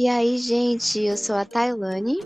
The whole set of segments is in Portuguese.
E aí, gente, eu sou a Tailane.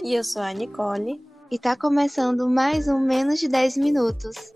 E eu sou a Nicole. E tá começando mais um Menos de 10 Minutos.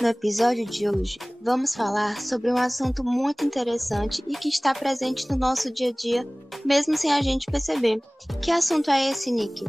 No episódio de hoje, vamos falar sobre um assunto muito interessante e que está presente no nosso dia a dia, mesmo sem a gente perceber. Que assunto é esse, Nick?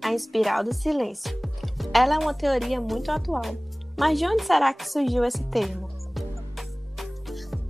A espiral do silêncio. Ela é uma teoria muito atual. Mas de onde será que surgiu esse termo?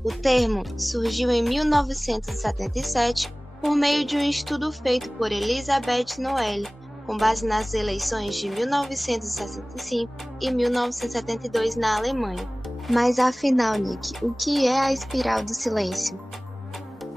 O termo surgiu em 1977 por meio de um estudo feito por Elizabeth Noel, com base nas eleições de 1965 e 1972 na Alemanha. Mas afinal, Nick, o que é a espiral do silêncio?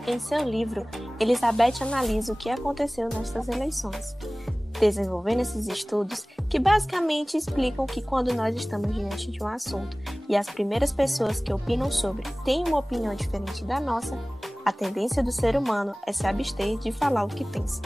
Em seu livro, Elizabeth analisa o que aconteceu nestas eleições, desenvolvendo esses estudos que basicamente explicam que quando nós estamos diante de um assunto e as primeiras pessoas que opinam sobre têm uma opinião diferente da nossa, a tendência do ser humano é se abster de falar o que pensa.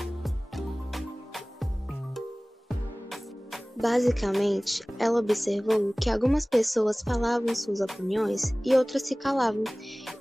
Basicamente, ela observou que algumas pessoas falavam suas opiniões e outras se calavam,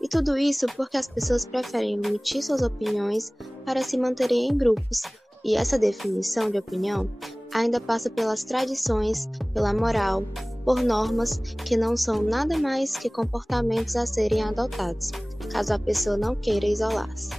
e tudo isso porque as pessoas preferem emitir suas opiniões para se manterem em grupos, e essa definição de opinião ainda passa pelas tradições, pela moral, por normas que não são nada mais que comportamentos a serem adotados, caso a pessoa não queira isolar-se.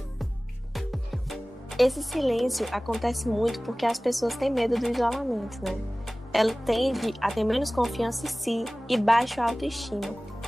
Esse silêncio acontece muito porque as pessoas têm medo do isolamento, né? Ela tende a ter menos confiança em si e baixa autoestima.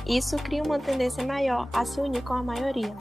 Isso cria uma tendência maior a se unir com a maioria.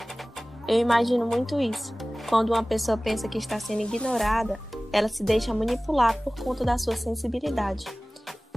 Eu imagino muito isso. Quando uma pessoa pensa que está sendo ignorada, ela se deixa manipular por conta da sua sensibilidade.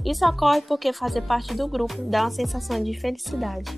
Isso ocorre porque fazer parte do grupo dá uma sensação de felicidade.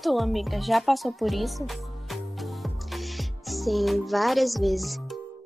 Tu, amiga, já passou por isso? Sim, várias vezes.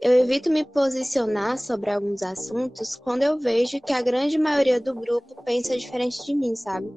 Eu evito me posicionar sobre alguns assuntos quando eu vejo que a grande maioria do grupo pensa diferente de mim, sabe?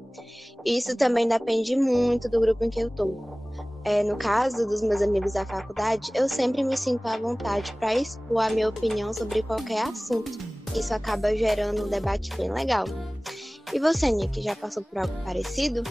Isso também depende muito do grupo em que eu tô. É, no caso dos meus amigos da faculdade, eu sempre me sinto à vontade para expor a minha opinião sobre qualquer assunto. Isso acaba gerando um debate bem legal. E você, Nick, já passou por algo parecido?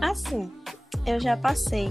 Assim, eu já passei,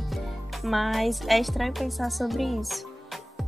mas é estranho pensar sobre isso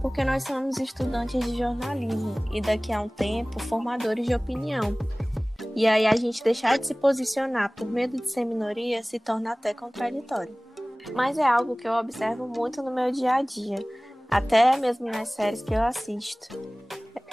porque nós somos estudantes de jornalismo e daqui a um tempo formadores de opinião. E aí a gente deixar de se posicionar por medo de ser minoria se torna até contraditório. Mas é algo que eu observo muito no meu dia a dia, até mesmo nas séries que eu assisto.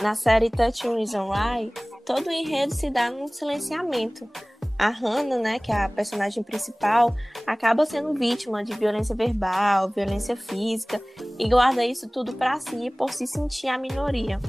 Na série Touch Reason Why, todo o enredo se dá num silenciamento, a Hannah, né, que é a personagem principal, acaba sendo vítima de violência verbal, violência física e guarda isso tudo para si por se sentir a minoria.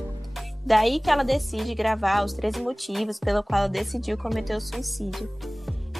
Daí que ela decide gravar os 13 motivos pelo qual ela decidiu cometer o suicídio.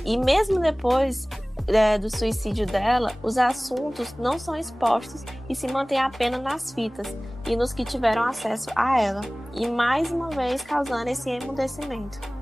E mesmo depois é, do suicídio dela, os assuntos não são expostos e se mantêm apenas nas fitas e nos que tiveram acesso a ela, e mais uma vez causando esse emudecimento.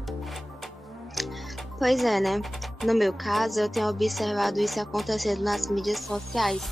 Pois é, né? No meu caso, eu tenho observado isso acontecendo nas mídias sociais.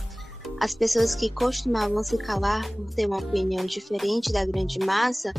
As pessoas que costumavam se calar por ter uma opinião diferente da grande massa,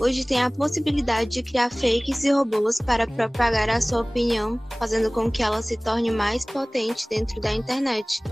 hoje têm a possibilidade de criar fakes e robôs para propagar a sua opinião, fazendo com que ela se torne mais potente dentro da internet.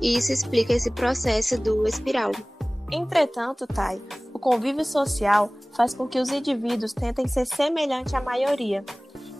E isso explica esse processo do espiral. Entretanto, Thay, o convívio social faz com que os indivíduos tentem ser semelhantes à maioria,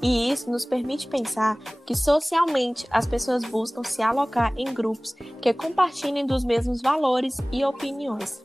e isso nos permite pensar que socialmente as pessoas buscam se alocar em grupos que compartilhem dos mesmos valores e opiniões.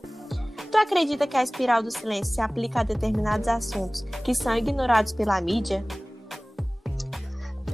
Tu acredita que a espiral do silêncio se aplica a determinados assuntos que são ignorados pela mídia?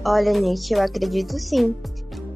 Olha, Nick, eu acredito sim.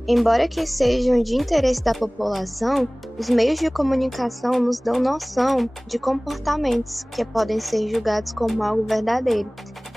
Embora que sejam de interesse da população, os meios de comunicação nos dão noção de comportamentos que podem ser julgados como algo verdadeiro,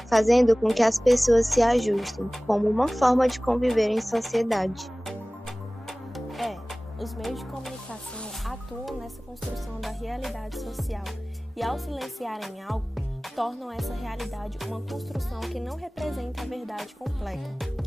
fazendo com que as pessoas se ajustem como uma forma de conviver em sociedade. É, os meios de comunicação atuam nessa construção da realidade social e, ao silenciarem algo, tornam essa realidade uma construção que não representa a verdade completa.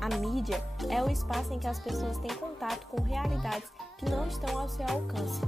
A mídia é o espaço em que as pessoas têm contato com realidades que não estão ao seu alcance.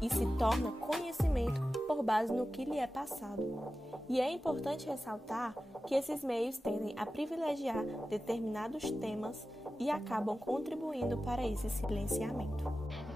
E se torna conhecimento por base no que lhe é passado. E é importante ressaltar que esses meios tendem a privilegiar determinados temas e acabam contribuindo para esse silenciamento.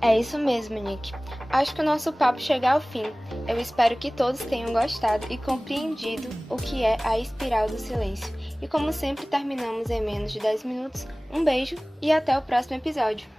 É isso mesmo, Nick. Acho que o nosso papo chega ao fim. Eu espero que todos tenham gostado e compreendido o que é a espiral do silêncio. E como sempre terminamos em menos de 10 minutos, um beijo e até o próximo episódio.